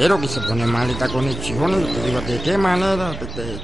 Caballero que se pone mal esta conexión, te digo, ¿de qué manera? De,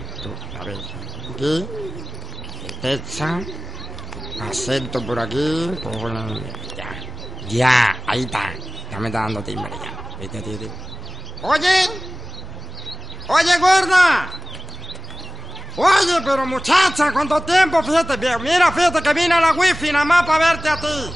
a ver, aquí, Texas, acento por aquí, por, ya, ya, ahí está, ya me está dando timbre ya. Vete, vete, vete. Oye, oye gorda, oye, pero muchacha, ¿cuánto tiempo? Fíjate, mira, fíjate que vine a la wifi nada más para verte a ti.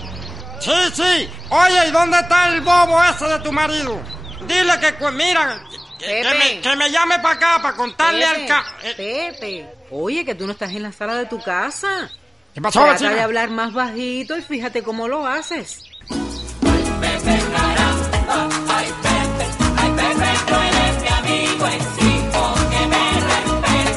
Sí, sí. Oye, ¿y dónde está el bobo ese de tu marido? Dile que mira, que, que, me, que me, llame para acá para contarle al ca... Eh. Pepe, oye, que tú no estás en la sala de tu casa. ¿Qué pasó, Trata de hablar más bajito y fíjate cómo lo haces.